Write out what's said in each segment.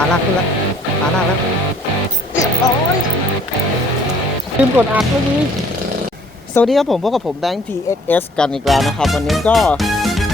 ขาลากขึ้นแล้วขาลากแล้วเรียบร้อยลืมกดอัดเมื่อกี้สวัสดีครับผมพบกับผมแบงค์ TXS กันอีกแล้วนะครับ วันนี้ก็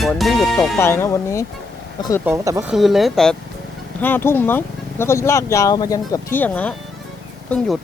ฝนเพิ่งหยุดตกไปนะวันนี้ ก็คือตกตั้งแต่เมื่อคืนเลยแต่ห้าทุ่มมั้งแล้วก็ลากยาวมายันเกือบเที่ยงนะฮะเพิ่งหยุด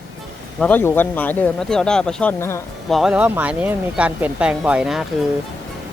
เราก็อยู่กันหมายเดิมนะที่เราได้ปลาช่อนนะฮะบอกไว้เลยว่าหมายนี้มีการเปลี่ยนแปลงบ่อยนะฮะคือ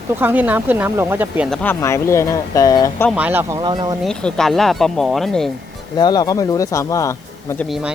ทุกครั้งที่น้ำขึ้นน้ำลงก็จะเปลี่ยนสภาพหมายไปเรื่อยนะฮะแต่เป้าหมายเราของเราในวันนี้คือการล่าปลาหมอนั่นเอง แล้วเราก็ไม่รู้ด้วยซ้ำว่ามันจะมีไหม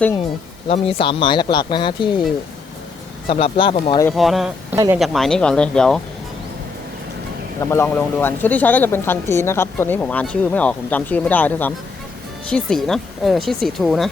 ซึ่งเรามีสามหมายหลักๆนะฮะที่สำหรับล่าปลาหมอโดยเฉพาะนะฮะให้เรียนจากหมายนี้ก่อนเลยเดี๋ยว เรามาลองลงดูกันชุดที่ใช้ก็จะเป็นคันจีนนะครับ ตัวนี้ผมอ่านชื่อไม่ออกผมจำชื่อไม่ได้ด้วยซ้ำชิสีนะเออชิสีทูนะ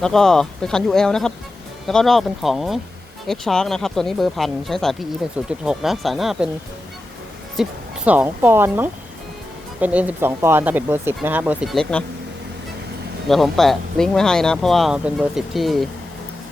แล้วก็เป็นคัน UL นะครับ แล้วก็รอบเป็นของ X Shark นะครับ ตัวนี้เบอร์พันใช้สาย PE เป็น 0.6 นะ สายหน้าเป็น 12 ปอนด์มั้ง เป็น N 12 ปอนด์แต่เป็นเบอร์ 10 นะฮะ เบอร์ 10 เล็กนะ เดี๋ยวผมแปะลิงก์ไว้ให้นะ เพราะว่าเป็นเบอร์10ที่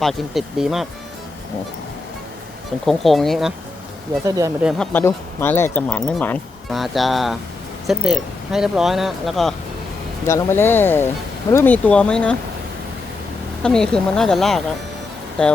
ปลากินติดดีมากเป็นโค้งๆอย่างนี้นะ เดี๋ยวไส้เดือนมาเดินครับมาดูไม้แรกจะหมานไม่หมานมาจะเซตเบรกให้เรียบร้อยนะ แล้วก็หย่อนลงไปเลยไม่รู้มีตัวไหมนะ ถ้ามีคือมันน่าจะลากนะแต่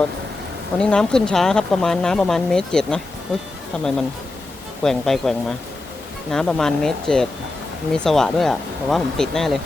วันนี้น้ำขึ้นช้าครับประมาณน้ำประมาณเมตรเจ็ดนะอุ้ยทำไมมันแกว่งไปแกว่งมา น้ำประมาณเมตรเจ็ดมีสวะด้วยอะผมว่าผมติดแน่เลย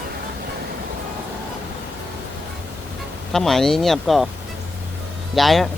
ถ้าหมายนี้เงียบก็ย้ายฮะ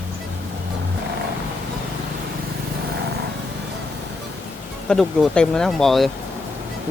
ปลาดุกอยู่เต็มแล้วนะผมบอกเลย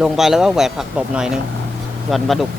ลงไปแล้วก็แหวกผักตบหน่อยนึงหย่อนปลาดุก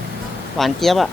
หวานเจี๊ยบอะ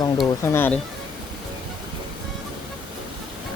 ลองดูข้างหน้าดิ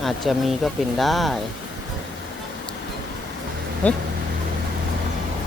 อาจจะมีก็เป็นได้ เฮ้ย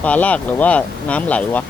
ปลาลากหรือว่าน้ำไหลวะ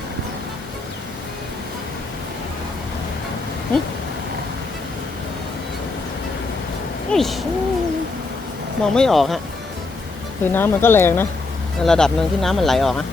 มองไม่ออกฮะ คือน้ำมันก็แรงนะในระดับหนึ่งที่น้ำมันไหลออกนะ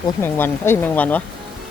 โอ้ยแมงวัน เอ้ยแมงวันวะ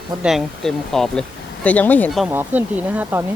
มดแดงเต็มขอบเลย แต่ยังไม่เห็นปลาหมอขึ้นทีนะฮะตอนนี้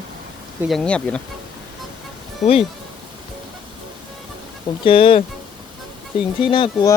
คือยังเงียบอยู่นะ อุ้ย ผมเจอ สิ่งที่น่ากลัว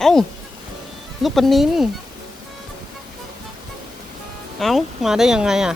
เอ้า ลูกปลานิน เอ้า มาได้ยังไงอะ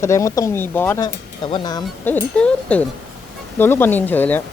แสดงว่าต้องมีบอสฮะ แต่ว่าน้ำตื่นตื่นตื่นโดนลูกปลานินเฉยเลยอะ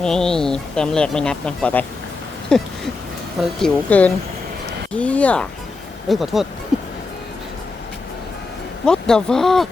นี่แต้มแรกไม่นับนะปล่อยไป มันจิ๋วเกินเฮียเอ้ยขอโทษ What the fuck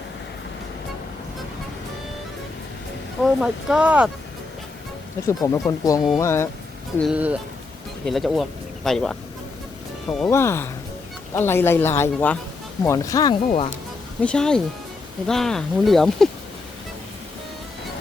Oh my god นี่คือผมเป็นคนกลัวงูมากฮะคือเห็นแล้วจะอ้วกไปดีกว่าบอกว่าอะไรลายๆวะ หมอนข้างปะวะ ไม่ใช่ไม่บ้างูเหลือม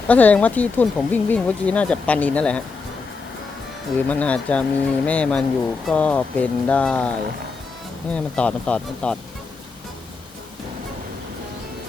ก็แสดงว่าที่ทุ่นผมวิ่งวิ่งเมื่อกี้น่าจะปานินนั่นแหละฮะหรือมันอาจจะมีแม่มันอยู่ก็เป็นได้แม่มันตอดมันตอดมันตอด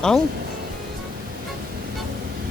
เอ้า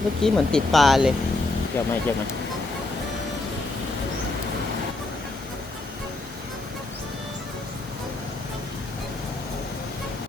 เมื่อกี้เหมือนติดปลาเลย เกี่ยวไหมเกี่ยวไหม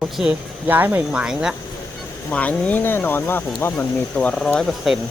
โอเค ย้ายมาอีกหมายแล้ว หมายนี้แน่นอนว่าผมว่ามันมีตัวร้อยเปอร์เซ็นต์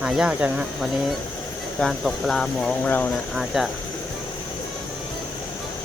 หายากจังฮะ วันนี้การตกปลาหมอของเราเนี่ยอาจจะ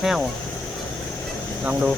แห้ว ลองดู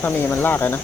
ถ้ามีมันลากเลยนะ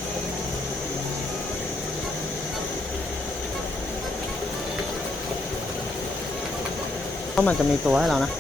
เพราะมันจะมีตัวให้เรานะ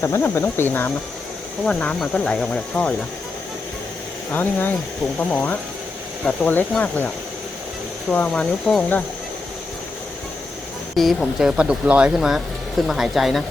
แต่ไม่จำเป็นต้องตีน้ำนะ เพราะว่าน้ำมันก็ไหลออกมาจากท่ออยู่แล้วเอานี่ไงถุงปลาหมอฮะแต่ตัวเล็กมากเลยอะตัวมานิ้วโป้งได้ที่ผมเจอปลาดุกลอยขึ้นมา ขึ้นมาหายใจนะ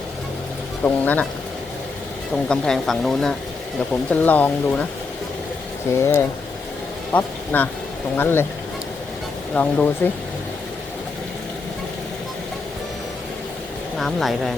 ตรงนั้นอะตรงกำแพงฝั่งนู้นนะเดี๋ยวผมจะลองดูนะโอเคป๊อปนะตรงนั้นเลย ลองดูสิน้ำไหลแรง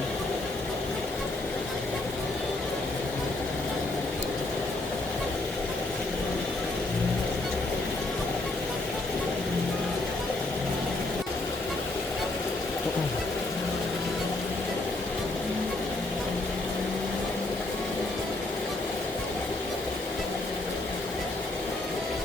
ปล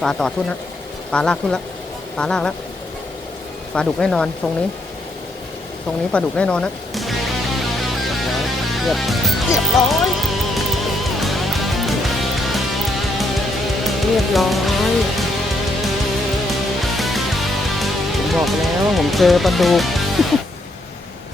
าต่อทุ่นนะปลาลากขึ้นละปลาลากแล้วปลาดุกแน่นอนตรงนี้ ตรงนี้ปลาดุกแน่นอนนะเรียบเรียบร้อยเรียบร้อยผมบอกแล้วผมเจอปลาดุก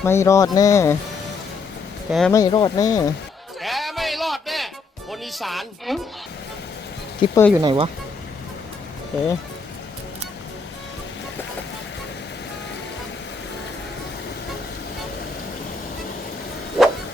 ไม่รอดแน่ แกไม่รอดแน่ แกไม่รอดแน่ คนอีสานคิปเปอร์อยู่ไหนวะเอ๊ะ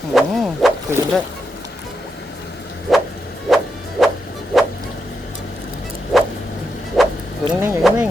อืมถึงด้วยอยู่นิ่งๆอยู่นิ่ง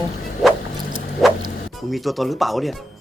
มึงมีตัวตนหรือเปล่าเนี่ยทำ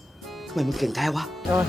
ไมมึงเก่งแท้วะๆเอา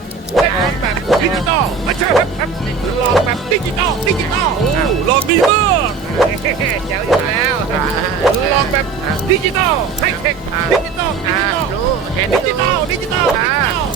เล่นแบบดิจิตอลไม่ใช่แบบแบบหลอกแบบดิจิตอลดิจิตอลโอ้หลอกดีมากเจ๋วอยู่แล้วหลอกแบบดิจิตอลไฮเทคดิจิตอลดิจิตอลดิจิตอลดิจิตอล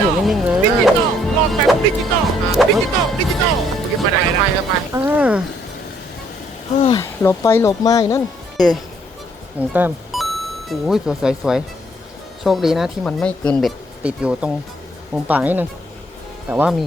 อยู่นิ่งๆเลยดิจิตอลหลอกแบบดิจิตอลดิจิตอลดิจิตอลขึ้นมาไหนก็ไปก็ไปอ่าเฮ้ยหลบไปหลบมาอีกนั่นเอ๊ะหนึ่งแต้มโอ้ยสวยสวยสวยโชคดีนะที่มันไม่เกินเบ็ด ติดอยู่ตรงมุมปากนิดนึง แต่ว่ามี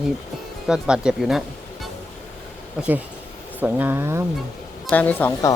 ก็บาดเจ็บอยู่นะ โอเค สวยงาม แต้มที่สองต่อ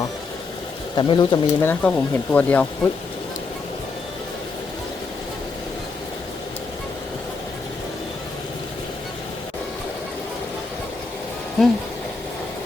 แต่ไม่รู้จะมีไหมนะเพราะผมเห็นตัวเดียวอุ้ย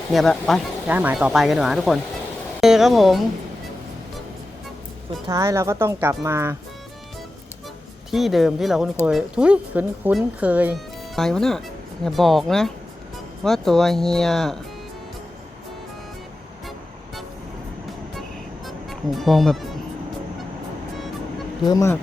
เนี่ยแบบไปย้ายหมายต่อไปกันดีกว่าทุกคนโอเคครับผม สุดท้ายเราก็ต้องกลับมา ที่เดิมที่เราคุ้นเคย ทุยคุ้นคุ้นเคยไปวะน่ะอย่าบอกนะ ว่าตัวเฮียฟองแบบเยอะมาก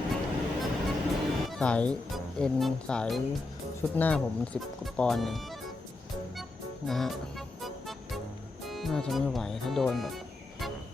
สายเอ็นสายชุดหน้าผมสิบกว่าปอนด์เองนะฮะ น่าจะไม่ไหวถ้าโดนแบบ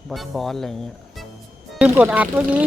บอสบอสอะไรเงี้ยลืมกดอัดเมื่อกี้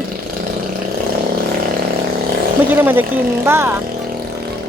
มื่อกี้เนี่ยมันจะกินบ้า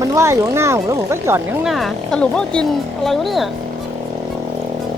มันว่ายอยู่ข้างหน้าผมแล้วผมก็หย่อนข้างหน้า สรุปว่ากินอะไรวะเนี่ย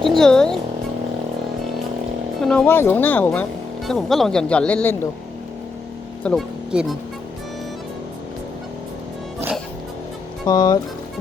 กินเฉย มันมาว่ายอยู่ข้างหน้าผมอะแล้วผมก็ลองหย่อนหย่อนเล่นๆดู สรุปกิน พอ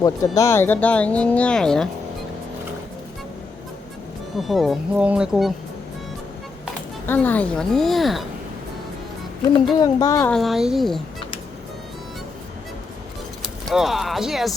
บทจะได้ก็ได้ง่ายๆนะ โอ้โห งงเลยกู อะไรวะเนี่ย นี่มันเรื่องบ้าอะไรอ่ yes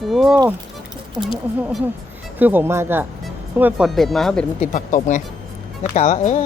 โว้คือผมมาจะเพิ่งไปปลดเบ็ดมาเพราะเบ็ดมันติดผักตบไงแล้วกะว่าเอ๊ะ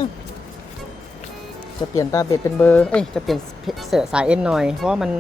จะเปลี่ยนตาเบ็ดเป็นเบอร์ เอ้ย จะเปลี่ยนเสือสายเอ็นหน่อย เพราะว่ามัน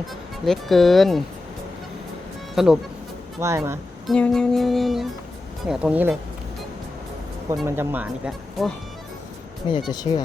เล็กเกิน สรุปว่ายมาเนี้ยวเนี้ยวเนี้ยวเนี้ยวเนี้ยวเนี่ยตรงนี้เลย คนมันจะหมานอีกแล้ว โอ้ยไม่อยากจะเชื่อ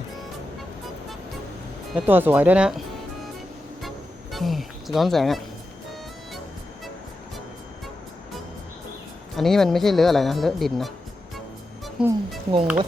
แล้วตัวสวยด้วยนะอืมสะท้อนแสงอะ่ะ อันนี้มันไม่ใช่เลอะอะไรนะ เลอะดินนะอืมงงเว้ย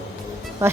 ไป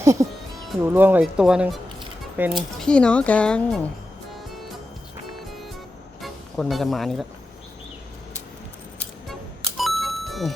อยู่รวมกับอีกตัวหนึ่งเป็นพี่น้องกันคนมันจะมานี่แล้วอืม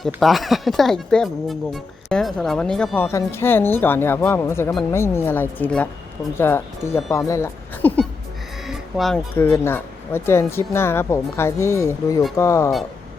เก็บปลาได้อีกแต้มแบบงงๆนะสำหรับวันนี้ก็พอกันแค่นี้ก่อนเดียวาเพราะว่าผมรู้สึกว่ามันไม่มีอะไรกินละ ผมจะตีอย่าปลอมเล่นละ ว่างเกินอะ ไว้เจอกันคลิปหน้าครับผม ใครที่ดูอยู่ก็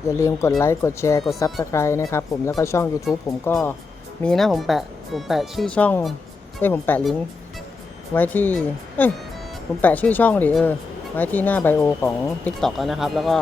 อย่าลืมกดไลค์กดแชร์กด Subscribe นะครับผมแล้วก็ช่อง YouTube ผมก็มีนะผมแปะผมแปะชื่อช่องเอ้ยผมแปะลิงก์ไว้ที่เอ้ยผมแปะชื่อช่องดิเออไว้ที่หน้าไบโอของ TikTok อะนะครับ แล้วก็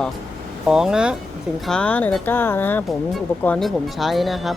ของนะสินค้าในตะกร้านะฮะผมอุปกรณ์ที่ผมใช้นะครับ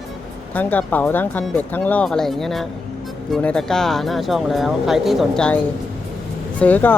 ทั้งกระเป๋าทั้งคันเบ็ดทั้งลอกอะไรอย่างเงี้ยนะอยู่ในตะกร้าหน้าช่องแล้ว ใครที่สนใจ ซื้อก็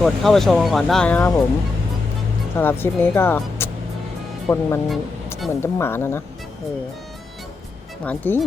กดเข้าไปชมก่อนได้นะครับผมสำหรับคลิปนี้ก็ คนมันเหมือนจะหมานะนะ เออ หมานจริง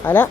ไปแล้ว